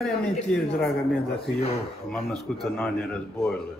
Are amintiri, draga mea, dacă eu m-am născut în anii războiului.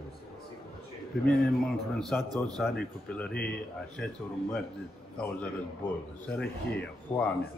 Pe mine m-a influențat toți anii copilăriei aceste urmări de cauza războiului. Sărăchia, foamea,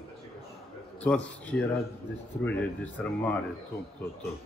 tot ce era distrugere, distrămare, tot, tot, tot.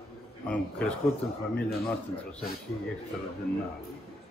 Am crescut în familia noastră într-o sărăchie extraordinară.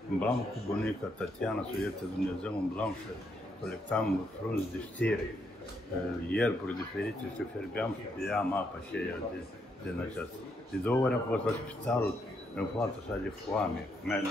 Umblam cu bunica Tatiana, să ierte Dumnezeu, umblam și colectam frunzi de știri, eh, ierburi diferite și fierbeam și beam apa aceea de, din aceasta. De două ori am fost la spital în foarte așa de foame, mai am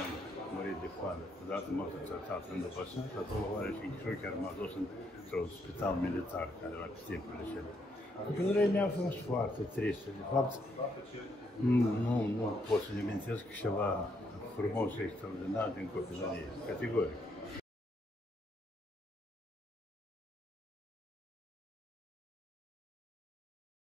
murit de foame. Odată m-a tratat în după și a doua oară și Chișor chiar m-a dus într-un spital militar care era pe timpul cele. Copilăria mea a fost foarte tristă. De fapt, nu, nu, nu pot să-mi amintesc ceva frumos și extraordinar din copilărie, categoric.